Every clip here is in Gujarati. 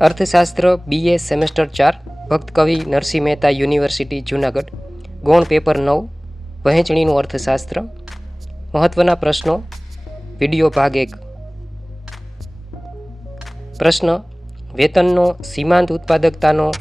અર્થશાસ્ત્ર બીએ સેમેસ્ટર ચાર ભક્તકવિ નરસિંહ મહેતા યુનિવર્સિટી, જુનાગઢ. ગૌણ પેપર નવ, વહેંચણીનું અર્થશાસ્ત્ર. મહત્ત્વના પ્રશ્નો. વિડિયો ભાગ એક. પ્રશ્ન, વેતનનો સીમાંત ઉત્પાદકતાનો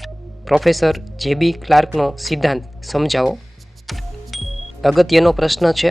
પ્રોફેસર જેબી ક્લાર્કનો સિદ્ધાંત સમજાવો. અગત્યનો પ્રશ્ન છે,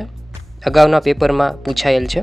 અગાઉના પેપરમાં પૂછાયેલ છે.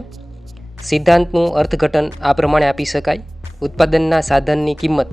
સિદ્ધાંતનું અર્થઘટન આ પ્રમાણે આપી શકાય. ઉત્પાદનના સાધનની કિંમત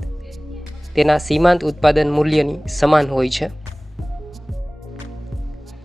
તેના સીમાંત ઉત્પાદન મૂલ્યની સમાન હોય છે.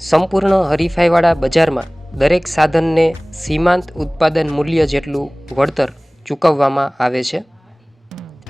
સંપૂર્ણ હરીફાઈવાળા બજારમાં દરેક સાધનને સીમાંત ઉત્પાદન મૂલ્ય જેટલું વળતર ચૂકવવામાં આવે છે.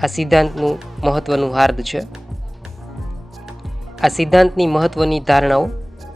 આ સિદ્ધાંતનું મહત્ત્વનું હાર્દ છે. આ સિદ્ધાંતની મહત્ત્વની ધારણાઓ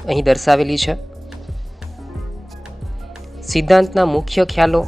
અહીં દર્શાવેલી છે. સિદ્ધાંતના મુખ્ય ખ્યાલો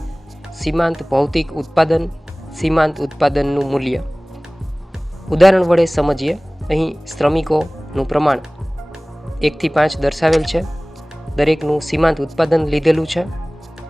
સીમાંત ભૌતિક ઉત્પાદન સીમાંત ઉત્પાદનનું મૂલ્ય. ઉદાહરણ વડે સમજીએ, અહીં શ્રમિકોનું પ્રમાણ એકથી પાંચ દર્શાવેલ છે. દરેકનું સીમાંત ઉત્પાદન લીધેલું છે.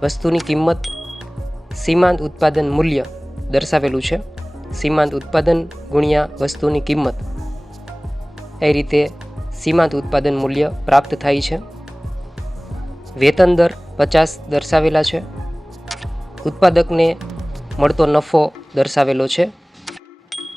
વસ્તુની કિંમત સીમાંત ઉત્પાદન મૂલ્ય દર્શાવેલું છે. સીમાંત ઉત્પાદન ગુણ્યા વસ્તુની કિંમત. એ રીતે સીમાંત ઉત્પાદન મૂલ્ય પ્રાપ્ત થાય છે. વેતન દર પચાસ દર્શાવેલા છે. ઉત્પાદકને મળતો નફો દર્શાવેલો છે.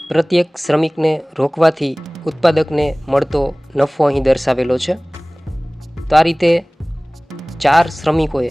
પ્રત્યેક શ્રમિકને રોકવાથી ઉત્પાદકને મળતો નફો અહીં દર્શાવેલો છે. તો આ રીતે ચાર શ્રમિકોએ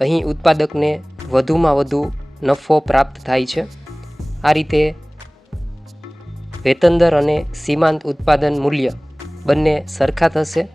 અહીં ઉત્પાદકને વધુમાં વધુ નફો પ્રાપ્ત થાય છે. આ રીતે વેતનદર અને સીમાંત ઉત્પાદન મૂલ્ય બંને સરખા થશે.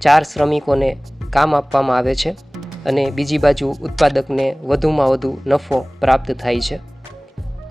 ચાર શ્રમિકોને કામ આપવામાં આવે છે. અને બીજી બાજુ ઉત્પાદકને વધુમાં વધુ નફો પ્રાપ્ત થાય છે.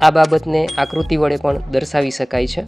આ બાબતને આકૃતિ વડે પણ દર્શાવી શકાય છે.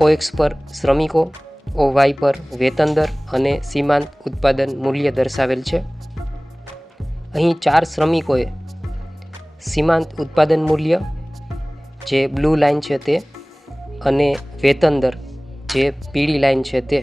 ઓ એક્સ પર શ્રમિકો ઓ વાય પર વેતન દર અને સીમાંત ઉત્પાદન મૂલ્ય દર્શાવેલ છે. અહીં ચાર શ્રમિકોએ સીમાંત ઉત્પાદન મૂલ્ય, જે બ્લુ લાઇન છે તે, અને વેતન દર જે પીળી લાઇન છે તે.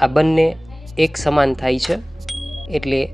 આ બંને એક સમાન થાય છે. એટલે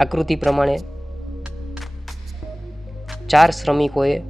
આકૃતિ પ્રમાણે ચાર શ્રમિકોએ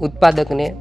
ઉત્પાદકને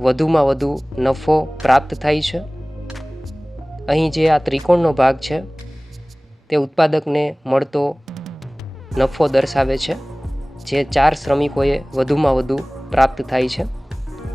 વધુમાં વધુ નફો પ્રાપ્ત થાય છે. અહીં જે આ ત્રિકોણનો ભાગ છે, તે ઉત્પાદકને મળતો નફો દર્શાવે છે, જે ચાર શ્રમિકોએ વધુમાં વધુ પ્રાપ્ત થાય છે.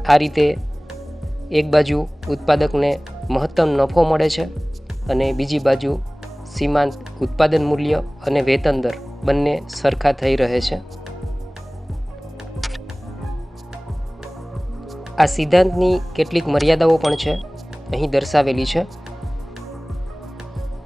આ રીતે એક બાજુ ઉત્પાદકને મહત્તમ નફો મળે છે અને બીજી બાજુ સીમાંત ઉત્પાદન મૂલ્ય અને વેતન દર બંને સરખા થઈ રહે છે. આ સિદ્ધાંતની કેટલીક મર્યાદાઓ પણ છે, અહીં દર્શાવેલી છે.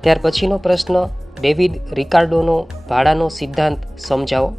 ત્યાર પછીનો પ્રશ્ન, ડેવિડ રિકાર્ડોનો ભાડાનો સિદ્ધાંત સમજાવો.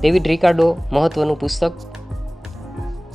ડેવિડ રિકાર્ડો મહત્ત્વનું પુસ્તક.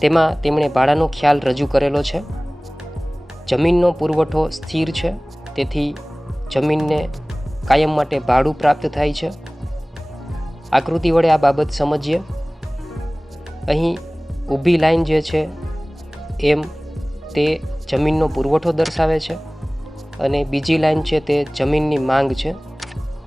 તેમાં તેમણે ભાડાનો ખ્યાલ રજૂ કરેલો છે. જમીનનો પુરવઠો સ્થિર છે, તેથી જમીનને કાયમ માટે ભાડું પ્રાપ્ત થાય છે. આકૃતિ વડે આ બાબત સમજીએ. અહીં ઊભી લાઈન જે છે, એમ તે જમીનનો પુરવઠો દર્શાવે છે અને બીજી લાઈન છે તે જમીનની માંગ છે.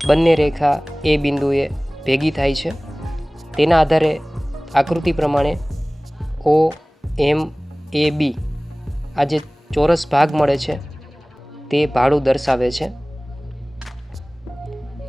બંને રેખા એ બિંદુએ ભેગી થાય છે. તેના આધારે આકૃતિ પ્રમાણે ઓ, એમ, એ, બી આ જે ચોરસ ભાગ મળે છે તે ભાડું દર્શાવે છે.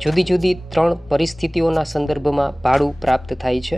જુદી જુદી ત્રણ પરિસ્થિતિઓના સંદર્ભમાં ભાડું પ્રાપ્ત થાય છે.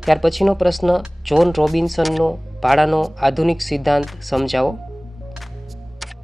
ત્યાર પછીનો પ્રશ્ન, જોન રોબિન્સનનો ભાડાનો આધુનિક સિદ્ધાંત સમજાવો.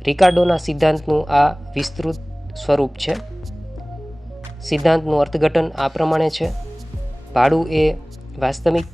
રિકાર્ડોના સિદ્ધાંતનું આ વિસ્તૃત સ્વરૂપ છે. સિદ્ધાંતનું અર્થઘટન આ પ્રમાણે છે. ભાડું એ વાસ્તવિક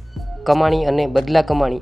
કમાણી અને બદલા કમાણી,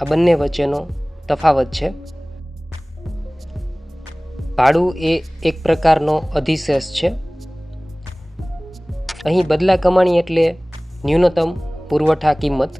આ બંને વચ્ચેનો તફાવત છે. ભાડું એ એક પ્રકારનો અધિશેષ છે. અહીં બદલા કમાણી એટલે ન્યૂનતમ પુરવઠા કિંમત.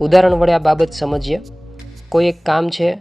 ઉદાહરણ વડે આ બાબત સમજીએ. કોઈ એક કામ છે,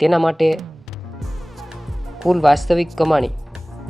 તેના માટે કુલ વાસ્તવિક કમાણી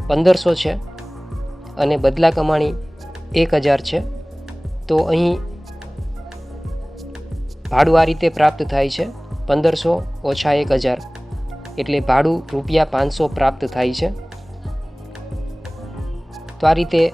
પંદરસો છે અને બદલા કમાણી એક હજાર છે. તો અહીં ભાડું આ રીતે પ્રાપ્ત થાય છે, પંદરસો ઓછા એક હજાર. એટલે ભાડું રૂપિયા પાંચસો પ્રાપ્ત થાય છે. તો આ રીતે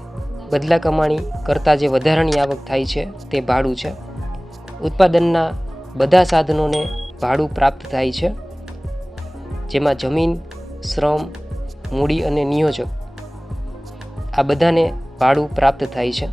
બદલા કમાણી કરતાં જે વધારાની આવક થાય છે તે ભાડું છે. ઉત્પાદનના બધા સાધનોને ભાડું પ્રાપ્ત થાય છે. જેમાં જમીન, શ્રમ, મૂડી અને નિયોજક આ બધાને ભાડું પ્રાપ્ત થાય છે.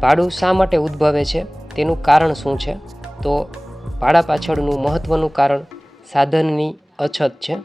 ભાડું શા માટે ઉદ્ભવે છે? તેનું કારણ શું છે? તો ભાડા પાછળનું મહત્ત્વનું કારણ સાધનની અછત છે.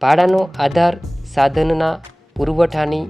ભાડાનો આધાર સાધનના પુરવઠાની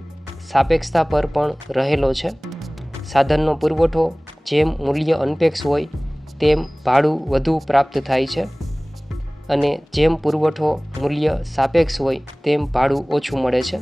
સાપેક્ષતા પર પણ રહેલો છે. સાધનનો પુરવઠો જેમ મૂલ્ય અનપેક્ષ હોય, તેમ ભાડું વધુ પ્રાપ્ત થાય છે. અને જેમ પુરવઠો મૂલ્ય સાપેક્ષ હોય, તેમ ભાડું ઓછું મળે છે.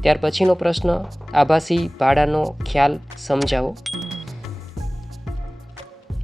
ત્યાર પછીનો પ્રશ્ન, આભાસી ભાડાનો ખ્યાલ સમજાવો.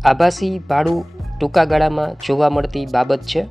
આભાસી ભાડું ટૂંકા ગાળામાં જોવા મળતી બાબત છે.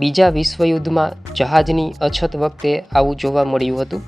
બીજા વિશ્વયુદ્ધમાં જહાજની અછત વખતે આવું જોવા મળ્યું હતું.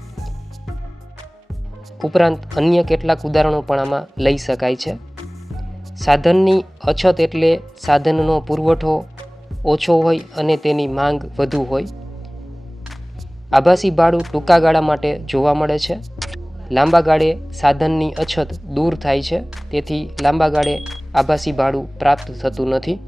ઉપરાંત અન્ય કેટલાક ઉદાહરણો પણ આમાં લઈ શકાય છે. સાધનની અછત એટલે સાધનનો પુરવઠો ઓછો હોય અને તેની માંગ વધુ હોય. આભાસી ભાડું ટૂંકા ગાળા માટે જોવા મળે છે. લાંબા ગાળે સાધનની અછત દૂર થાય છે, તેથી લાંબા ગાળે આભાસી ભાડું પ્રાપ્ત થતું નથી.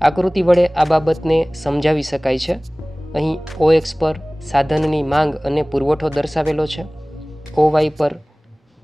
આકૃતિ વડે આ બાબતને સમજાવી શકાય છે. અહીં ઓએક્સ પર સાધનની માંગ અને પુરવઠો દર્શાવેલો છે. ઓવાય પર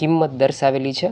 કિંમત દર્શાવેલી છે.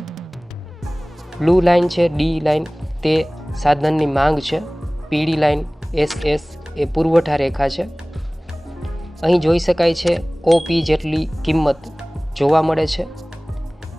બ્લુ લાઇન છે, ડી લાઇન તે સાધનની માંગ છે. પીળી લાઇન એસ એસ એ પુરવઠા રેખા છે. અહીં જોઈ શકાય છે, ઓપી જેટલી કિંમત જોવા મળે છે.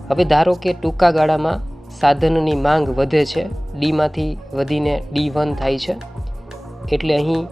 હવે ધારો કે ટૂંકા ગાળામાં સાધનની માંગ વધે છે, ડીમાંથી વધીને ડી વન થાય છે, એટલે અહીં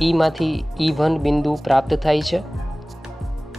ઈમાંથી ઈ વન બિંદુ પ્રાપ્ત થાય છે.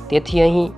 તેથી અહીં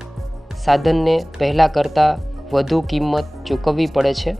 સાધનને પહેલાં કરતાં વધુ કિંમત ચૂકવવી પડે છે.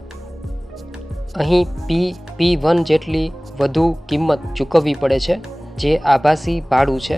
અહીં પી પી વન જેટલી વધુ કિંમત ચૂકવવી પડે છે, જે આભાસી ભાડું છે.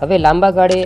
હવે લાંબા ગાળે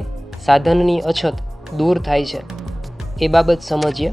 સાધનની અછત દૂર થાય છે. એ બાબત સમજીએ.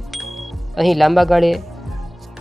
અહીં લાંબા ગાળે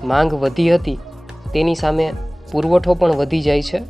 માંગ વધી હતી. તેની સામે પુરવઠો પણ વધી જાય છે.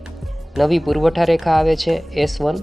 નવી પુરવઠા રેખા આવે છે એસ વન.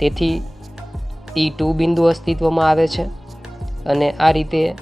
તેથી ઈ ટુ બિંદુ અસ્તિત્વમાં આવે છે. અને આ રીતે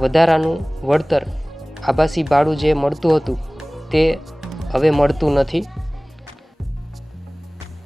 વધારાનું વળતર આભાસી ભાડું જે મળતું હતું તે હવે મળતું નથી.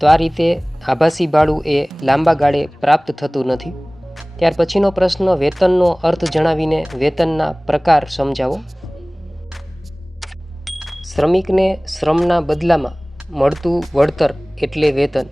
તો આ રીતે આભાસી ભાડું એ લાંબા ગાળે પ્રાપ્ત થતું નથી. ત્યાર પછીનો પ્રશ્ન વેતનનો અર્થ જણાવીને વેતનના પ્રકાર સમજાવો. શ્રમિકને શ્રમના બદલામાં મળતું વળતર એટલે વેતન.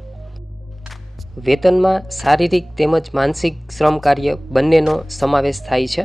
વેતનમાં શારીરિક તેમજ માનસિક શ્રમ કાર્ય બંનેનો સમાવેશ થાય છે.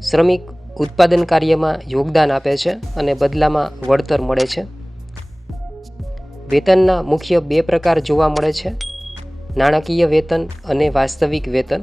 શ્રમિક ઉત્પાદન કાર્યમાં યોગદાન આપે છે અને બદલામાં વળતર મળે છે. વેતનના મુખ્ય બે પ્રકાર જોવા મળે છે. નાણાકીય વેતન અને વાસ્તવિક વેતન.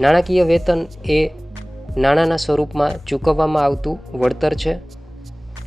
નાણાકીય વેતન એ નાણાંના સ્વરૂપમાં ચૂકવવામાં આવતું વળતર છે.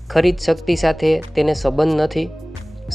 ખરીદ શક્તિ સાથે તેને સંબંધ નથી.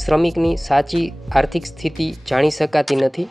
શ્રમિકની સાચી આર્થિક સ્થિતિ જાણી શકાતી નથી.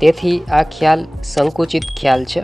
તેથી આ ખ્યાલ સંકુચિત ખ્યાલ છે.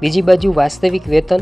બીજી બાજુ વાસ્તવિક વેતન.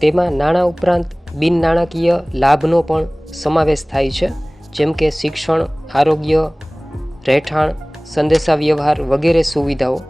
તેમાં નાણાં ઉપરાંત બિન નાણાકીય લાભનો પણ સમાવેશ થાય છે. જેમ કે શિક્ષણ, આરોગ્ય, રહેઠાણ સંદેશાવ્યવહાર વગેરે સુવિધાઓ.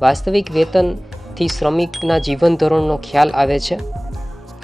વાસ્તવિક વેતનથી શ્રમિકના જીવન ધોરણનો ખ્યાલ આવે છે.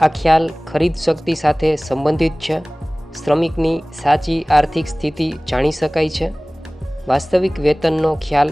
આ ખ્યાલ ખરીદ શક્તિ સાથે સંબંધિત છે. શ્રમિકની સાચી આર્થિક સ્થિતિ જાણી શકાય છે. વાસ્તવિક વેતનનો ખ્યાલ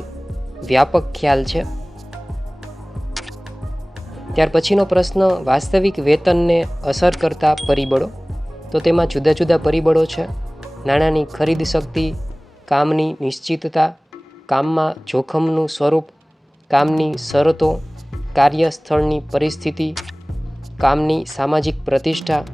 વ્યાપક ખ્યાલ છે. ત્યાર પછીનો પ્રશ્ન, વાસ્તવિક વેતનને અસર કરતા પરિબળો? તો તેમાં જુદા જુદા પરિબળો છે. નાણાંની ખરીદ શક્તિ કામની નિશ્ચિતતા, કામમાં જોખમનું સ્વરૂપ, કામની શરતો, કાર્યસ્થળની પરિસ્થિતિ, કામની સામાજિક પ્રતિષ્ઠા,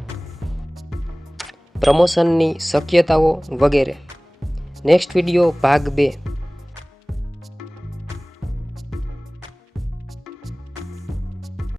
પ્રમોશનની શક્યતાઓ વગેરે. નેક્સ્ટ વીડિયો ભાગ બે.